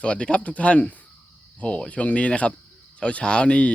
สวัสดีครับทุกท่านโหช่วงนี้นะครับ เช้าเช้านี่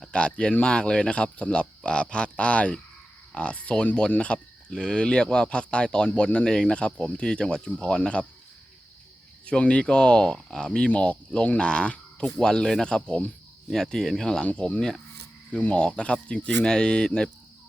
อากาศเย็นมากเลยนะครับสำหรับภาคใต้โซนบนนะครับ หรือเรียกว่าภาคใต้ตอนบนนั่นเองนะครับ ผมที่จังหวัดชุมพรนะครับ ช่วงนี้ก็มีหมอกลงหนาทุกวันเลยนะครับ ผมเนี่ยที่เห็นข้างหลังผมเนี่ยคือหมอกนะครับ จริงๆในใน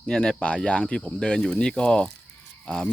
เนี่ยในป่ายางที่ผมเดินอยู่นี่ก็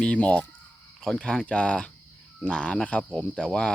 มีหมอกค่อนข้างจะหนานะครับ ผมแต่ว่า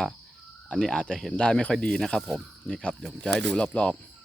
อันนี้อาจจะเห็นได้ไม่ค่อยดีนะครับผมนี่ครับเดี๋ยวผมจะให้ดูรอบๆ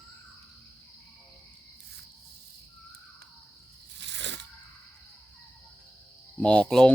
หมอกลง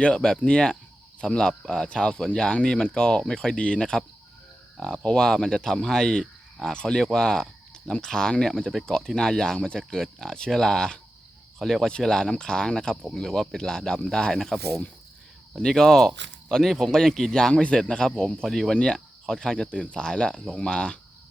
เยอะแบบเนี้ยสำหรับชาวสวนยางนี่มันก็ไม่ค่อยดีนะครับ เพราะว่ามันจะทำให้เขาเรียกว่าน้ำค้างเนี่ยมันจะไปเกาะที่หน้ายางมันจะเกิดเชื้อราเขาเรียกว่าเชื้อราน้ำค้างนะครับ ผมหรือว่าเป็นราดำได้นะครับ ผม วันนี้ก็ ตอนนี้ผมก็ยังกรีดยางไม่เสร็จนะครับ ผมพอดีวันเนี้ยค่อนข้างจะตื่นสายแล้วลงมา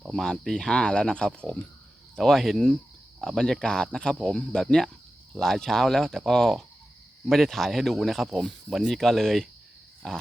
ประมาณตีห้าแล้วนะครับ ผมแต่ว่าเห็นบรรยากาศนะครับ ผมแบบเนี้ยหลายเช้าแล้วแต่ก็ไม่ได้ถ่ายให้ดูนะครับ ผมวันนี้ก็เลยอ่า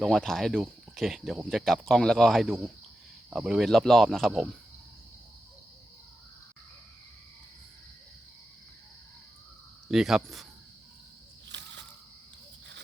ลงมาถ่ายให้ดูโอเค เดี๋ยวผมจะกลับกล้องแล้วก็ให้ดูบริเวณรอบๆนะครับ ผมนี่ครับ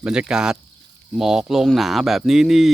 บรรยากาศ หมอกลงหนาแบบนี้นี่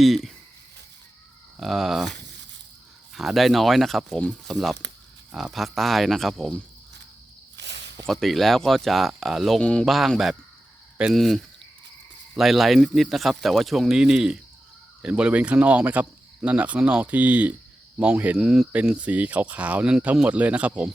หาได้น้อยนะครับผมสำหรับภาคใต้นะครับผม ปกติแล้วก็จะลงบ้างแบบเป็นไล่ๆนิดๆนะครับ แต่ว่าช่วงนี้นี่เห็นบริเวณข้างนอกไหมครับ นั่นอะข้างนอกที่มองเห็นเป็นสีขาวๆนั่นทั้งหมดเลยนะครับ ผม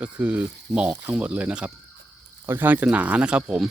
ก็คือหมอกทั้งหมดเลยนะครับ ค่อนข้างจะหนานะครับ ผม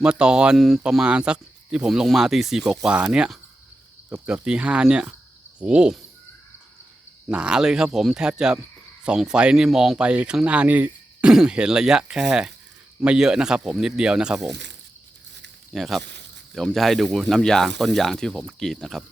เมื่อตอนประมาณสัก ที่ผมลงมาตีสี่กว่าๆเนี่ย เกือบเกือบตีห้าเนี่ยโหหนาเลยครับผมแทบจะส่องไฟนี่มองไปข้างหน้านี่ เห็นระยะแค่ไม่เยอะนะครับ ผมนิดเดียวนะครับ ผม เนี่ยครับ เดี๋ยวผมจะให้ดูน้ำยางต้นยางที่ผมกรีดนะครับ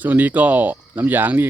ช่วงนี้ก็น้ำยางนี่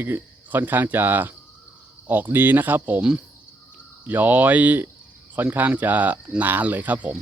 ค่อนข้างจะออกดีนะครับผม ย้อยค่อนข้างจะนานเลยครับผม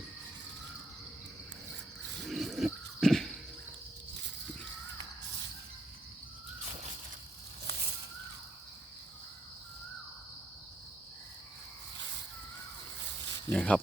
เนี่ยครับ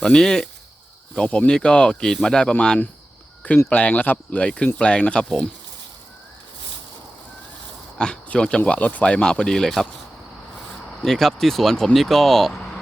ตอนนี้ของผมนี่ก็กรีดมาได้ประมาณครึ่งแปลงแล้วครับ เหลืออีกครึ่งแปลงนะครับผม อะ ช่วงจังหวะรถไฟมาพอดีเลยครับ นี่ครับที่สวนผมนี่ก็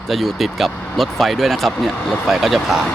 จะอยู่ติดกับรถไฟด้วยนะครับเนี่ยรถไฟก็จะผ่าน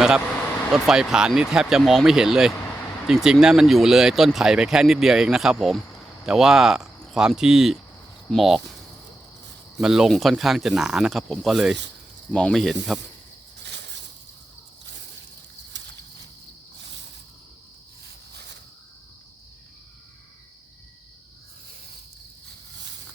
นะครับรถไฟผ่านนี่แทบจะมองไม่เห็นเลย จริงๆนะมันอยู่เลยต้นไผ่ไปแค่นิดเดียวเองนะครับผม แต่ว่าความที่หมอกมันลงค่อนข้างจะหนานะครับ ผมก็เลยมองไม่เห็นครับ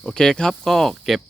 โอเคครับก็เก็บ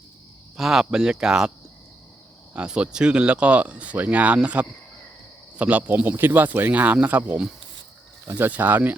ภาพบรรยากาศสดชื่นแล้วก็สวยงามนะครับสำหรับผมผมคิดว่าสวยงามนะครับ ผมตอนเช้าๆเนี่ย